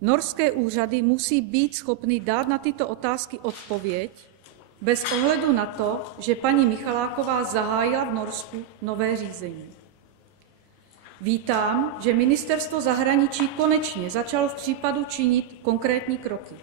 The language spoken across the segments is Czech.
Norské úřady musí být schopny dát na tyto otázky odpověď bez ohledu na to, že paní Michaláková zahájila v Norsku nové řízení. Vítám, že ministerstvo zahraničí konečně začalo v případu činit konkrétní kroky.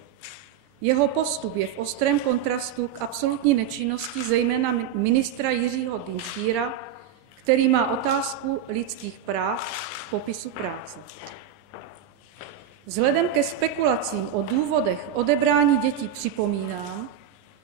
Jeho postup je v ostrém kontrastu k absolutní nečinnosti zejména ministra Jiřího Dinsdíra, který má otázku lidských práv v popisu práce. Vzhledem ke spekulacím o důvodech odebrání dětí připomínám,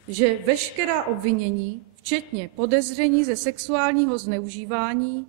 že veškerá obvinění, včetně podezření ze sexuálního zneužívání,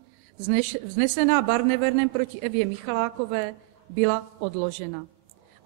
vznesená Barnevernem proti Evě Michalákové, byla odložena.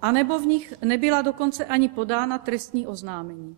A nebo v nich nebyla dokonce ani podána trestní oznámení.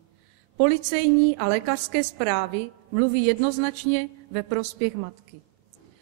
Policejní a lékařské zprávy mluví jednoznačně ve prospěch matky.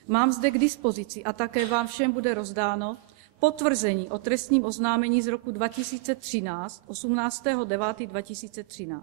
Mám zde k dispozici a také vám všem bude rozdáno potvrzení o trestním oznámení z roku 2013, 18.9.2013.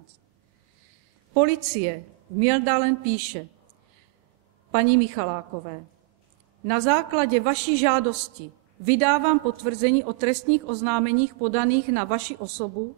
Policie v Měldalen píše paní Michalákové, na základě vaší žádosti vydávám potvrzení o trestních oznámeních podaných na vaši osobu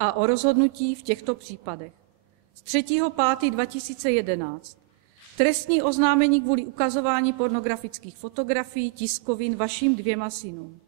a o rozhodnutí v těchto případech. Z 3.5.2011 trestní oznámení kvůli ukazování pornografických fotografií tiskovin vašim dvěma synům.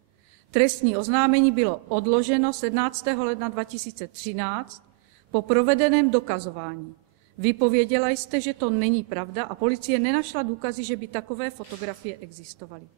Trestní oznámení bylo odloženo 17. ledna 2013 po provedeném dokazování. Vypověděla jste, že to není pravda a policie nenašla důkazy, že by takové fotografie existovaly.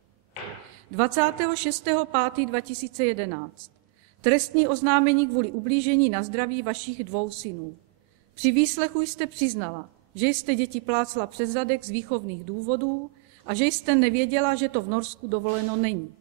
26.5.2011. Trestní oznámení kvůli ublížení na zdraví vašich dvou synů. Při výslechu jste přiznala, že jste děti plácla přes zadek z výchovných důvodů a že jste nevěděla, že to v Norsku dovoleno není.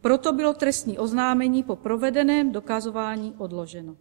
Proto bylo trestní oznámení po provedeném dokazování odloženo.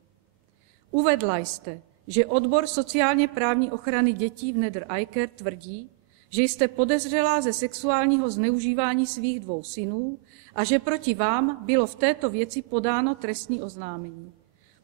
Uvedla jste, že odbor sociálně právní ochrany dětí v Nether Eiker tvrdí, že jste podezřelá ze sexuálního zneužívání svých dvou synů a že proti vám bylo v této věci podáno trestní oznámení.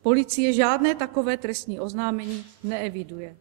Policie žádné takové trestní oznámení neeviduje.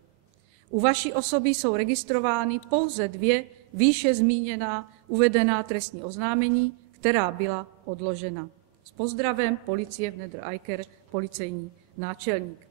U vaší osoby jsou registrovány pouze dvě výše zmíněná uvedená trestní oznámení, která byla odložena. S pozdravem policie v Nether Eiker, policejní náčelník.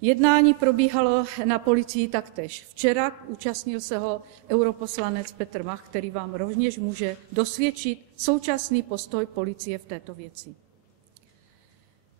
Jednání probíhalo na policii taktéž. Včera účastnil se ho europoslanec Petr Mach, který vám rovněž může dosvědčit současný postoj policie v této věci.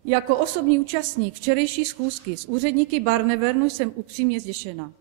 Jako osobní účastník včerejší schůzky s úředníky Barnevernu jsem upřímně zděšena.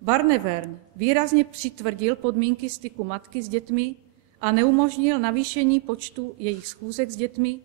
Barnevern výrazně přitvrdil podmínky styku matky s dětmi a neumožnil navýšení počtu jejich schůzek s dětmi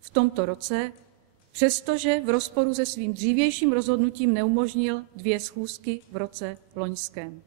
v tomto roce přestože v rozporu se svým dřívějším rozhodnutím neumožnil dvě schůzky v roce loňském.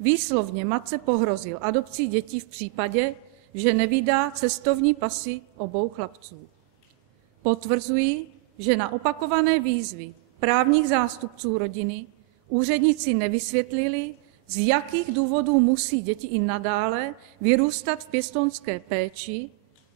Výslovně matce pohrozil adopcí dětí v případě, že nevydá cestovní pasy obou chlapců. Potvrzuji, že na opakované výzvy právních zástupců rodiny úředníci nevysvětlili, z jakých důvodů musí děti i nadále vyrůstat v pěstonské péči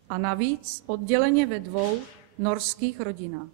a navíc odděleně ve dvou norských rodinách.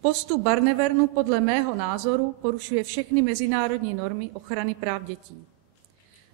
Postup Barnevernu podle mého názoru porušuje všechny mezinárodní normy ochrany práv dětí.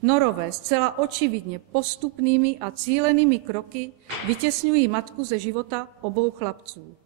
Norové zcela očividně postupnými a cílenými kroky vytěsňují matku ze života obou chlapců.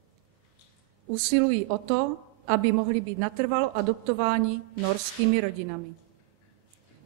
Usilují o to, aby mohli být natrvalo adoptováni norskými rodinami.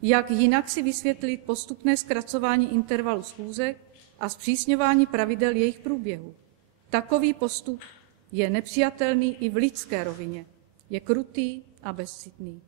Jak jinak si vysvětlit postupné zkracování intervalu schůzek a zpřísňování pravidel jejich průběhu? Takový postup je nepřijatelný i v lidské rovině. Je krutý a bezcitný.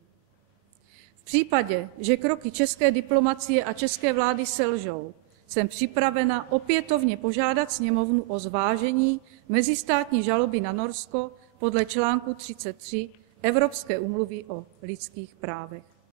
V případě, že kroky české diplomacie a české vlády selžou, jsem připravena opětovně požádat sněmovnu o zvážení mezistátní žaloby na Norsko podle článku 33 Evropské umluvy o lidských právech.